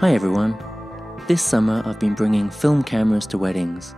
Hi everyone. This summer I've been bringing film cameras to weddings.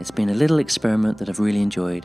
It's been a little experiment that I've really enjoyed.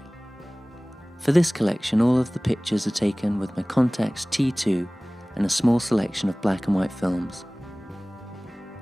For this collection, all of the pictures are taken with my Contax T2 and a small selection of black and white films.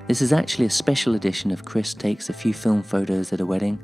This is actually a special edition of Chris Takes a Few Film Photos at a Wedding,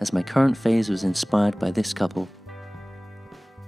as my current phase was inspired by this couple.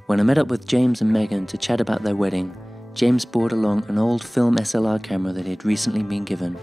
When I met up with James and Megan to chat about their wedding, James brought along an old film SLR camera that he had recently been given.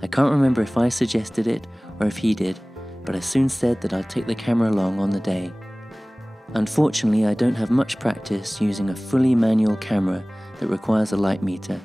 I can't remember if I suggested it or if he did, but I soon said that I'd take the camera along on the day. Unfortunately, I don't have much practice using a fully manual camera that requires a light meter,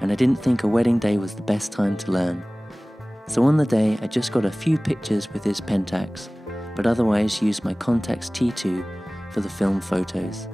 and I didn't think a wedding day was the best time to learn. So on the day, I just got a few pictures with his Pentax, but otherwise used my Contax T2 for the film photos.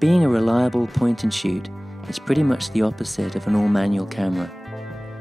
Being a reliable point and shoot is pretty much the opposite of an all manual camera.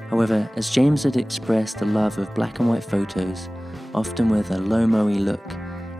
However, as James had expressed a love of black and white photos, often with a lomo look,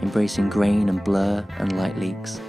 embracing grain and blur and light leaks,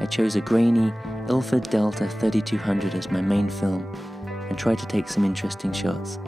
I chose a grainy Ilford Delta 3200 as my main film and tried to take some interesting shots.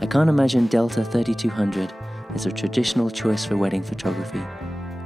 I can't imagine Delta 3200 as a traditional choice for wedding photography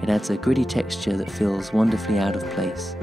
it adds a gritty texture that feels wonderfully out of place.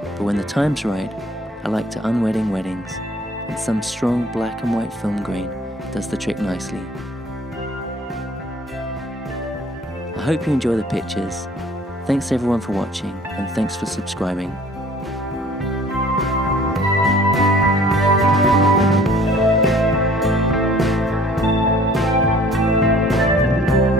But when the time's right, I like to unwedding weddings, and some strong black and white film grain does the trick nicely. I hope you enjoy the pictures. Thanks everyone for watching, and thanks for subscribing.